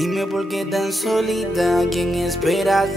Dime por qué tan solita, ¿a quién esperas?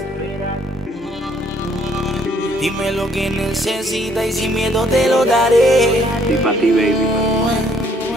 Dime lo que necesitas y sin miedo te lo daré. Ti, baby.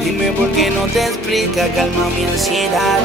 Dime por qué no te explica, calma mi ansiedad.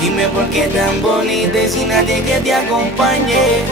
Dime por qué tan bonita y sin nadie que te acompañe.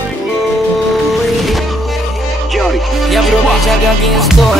Jory. Y aprovecha que aquí estoy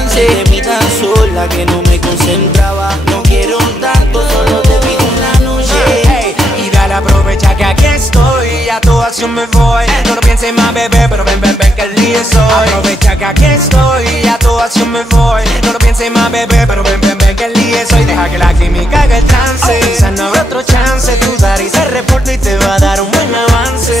De mí tan sola que no me concentraba. No quiero tanto, solo te pido una noche. Ey, y dale aprovecha que aquí estoy A tu acción me voy. No lo pienses más bebé Pero ven, ven, ven que el día soy Aprovecha que aquí estoy A tu acción me voy. No lo pienses más bebé Pero ven, ven, ven que el día soy Deja que la química haga el trance. Quizás no habrá otro chance Tu dar y se reporta y te va a dar un buen avance.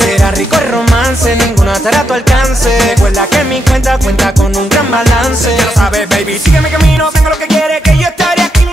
Será rico el romance Ninguna estará a tu alcance cuenta con un gran balance. Ya lo sabes baby Sigue mi camino Tengo lo que quieres Que yo estaré aquí.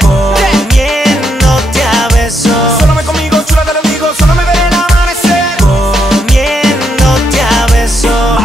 Comiéndote a besos. Solo me conmigo, chula, te lo digo Solo me veré el amanecer. Comiéndote a besos.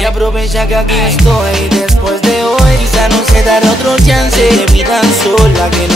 Y aprovecha que aquí estoy después de hoy. Quizá no se dará otro chance. De mí tan sola que no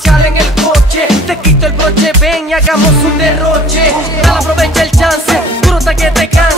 pasear en el coche. Te quito el broche, ven y hagamos un derroche. Dale, aprovecha el chance, hasta que te canse.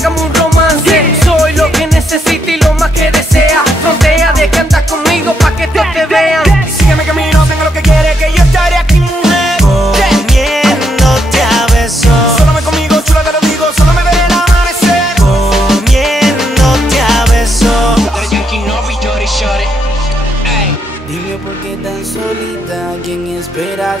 Solita, ¿a quién esperas?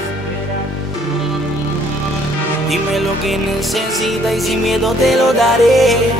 Dime lo que necesitas y sin miedo te lo daré.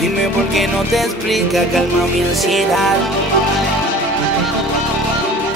Dime por qué no te explica, calma mi ansiedad.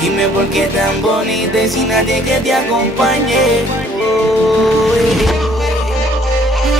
Dime por qué tan bonita y sin nadie que te acompañe.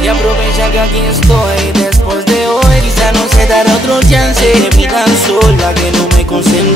Y aprovecha que aquí estoy después de hoy Quizá no se dará otro chance mí tan sola que no me concentraba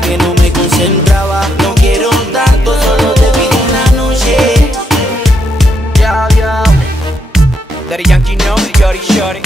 que no me concentraba No quiero tanto, solo te pido una noche Ya, ya. Daddy Yankee no, Yori Shorty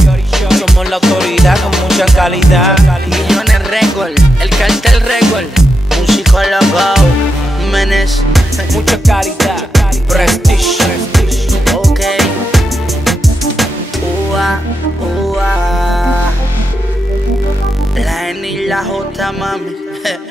Somos la autoridad con mucha calidad Millones Record, el cartel Record Músico loco, Menes Mucha calidad Prestige Ok. Ua, ua. La N y la J, mami.